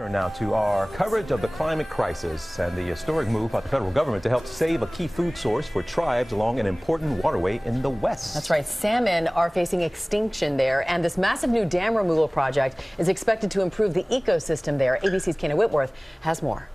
Turn now to our coverage of the climate crisis and the historic move by the federal government to help save a key food source for tribes along an important waterway in the West. That's right. Salmon are facing extinction there, and this massive new dam removal project is expected to improve the ecosystem there. ABC's Kayna Whitworth has more.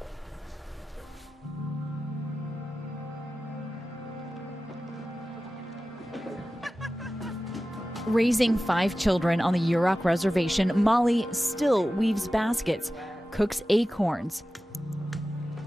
Raising five children on the Yurok reservation, Molly still weaves baskets cooks acorns,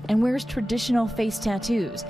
and wears traditional face tattoos.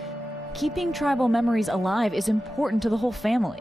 Keeping tribal memories alive is important to the whole family.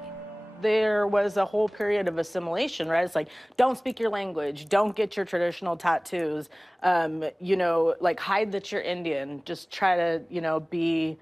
There was a whole period of assimilation, right? It's like, don't speak your language, don't get your traditional tattoos, um, you know, like hide that you're Indian, just try to, you know, be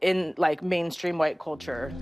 in like mainstream white culture.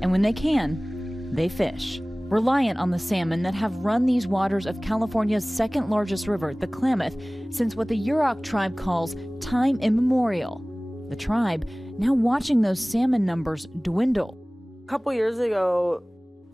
And when they can, they fish reliant on the salmon that have run these waters of California's second largest river, the Klamath, since what the Yurok tribe calls time immemorial. The tribe now watching those salmon numbers dwindle. A couple years ago,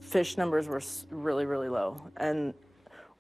fish numbers were really, really low. And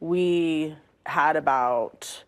we had about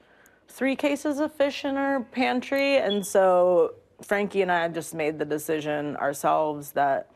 three cases of fish in our pantry. And so Frankie and I just made the decision ourselves that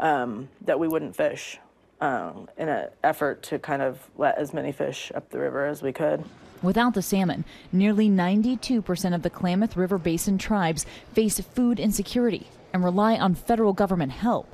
um, that we wouldn't fish um, in an effort to kind of let as many fish up the river as we could. Without the salmon, nearly 92% of the Klamath River Basin tribes face food insecurity and rely on federal government help.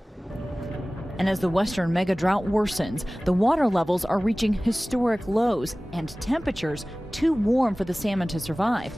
And as the western mega drought worsens, the water levels are reaching historic lows and temperatures too warm for the salmon to survive.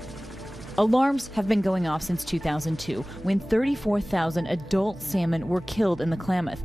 Alarms have been going off since 2002 when 34,000 adult salmon were killed in the Klamath.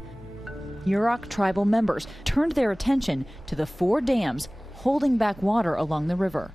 Yurok tribal members turned their attention to the four dams holding back water along the river.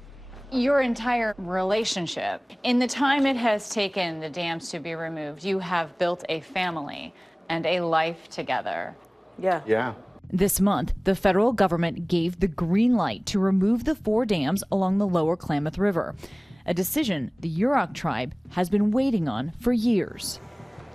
Your entire relationship, in the time it has taken the dams to be removed, you have built a family and a life together. Yeah. Yeah. This month, the federal government gave the green light to remove the four dams along the lower Klamath River, a decision the Yurok tribe has been waiting on for years.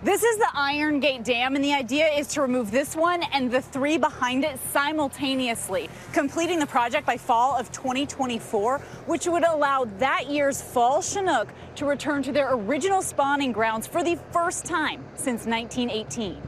This is the Iron Gate Dam, and the idea is to remove this one and the three behind it simultaneously, completing the project by fall of 2024, which would allow that year's fall Chinook to return to their original spawning grounds for the first time since 1918.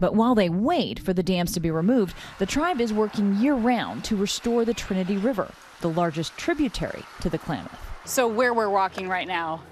But while they wait for the dams to be removed, the tribe is working year round to restore the Trinity River, the largest tributary to the Klamath. So, where we're walking right now,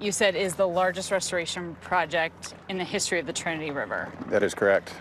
you said is the largest restoration project in the history of the Trinity River. That is correct.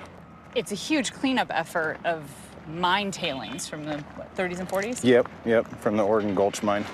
It's a huge cleanup effort of mine tailings from the what, 30s and 40s? Yep, yep, from the Oregon Gulch mine.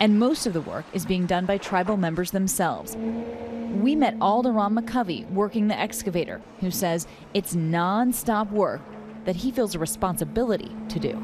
And most of the work is being done by tribal members themselves. We met Alderon McCovey working the excavator, who says it's non-stop work that he feels a responsibility to do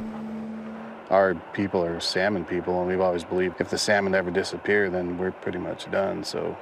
our people are salmon people, and we've always believed if the salmon ever disappear, then we're pretty much done. So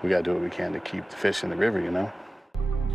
we got to do what we can to keep the fish in the river, you know?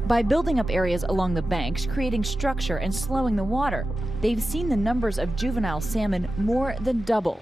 By building up areas along the banks, creating structure, and slowing the water, they've seen the numbers of juvenile salmon more than double.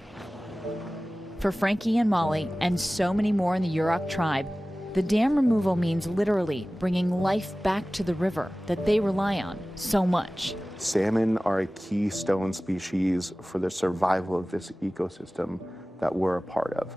For Frankie and Molly, and so many more in the Yurok tribe, the dam removal means literally bringing life back to the river that they rely on so much. Salmon are a keystone species for the survival of this ecosystem that we're a part of.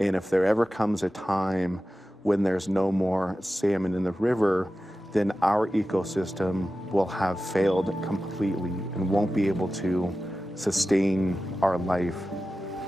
And if there ever comes a time when there's no more salmon in the river, then our ecosystem will have failed completely and won't be able to sustain our life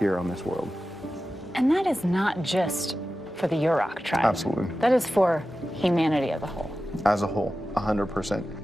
here on this world. And that is not just for the Yurok tribe. Absolutely. That is for humanity as a whole. As a whole, 100%.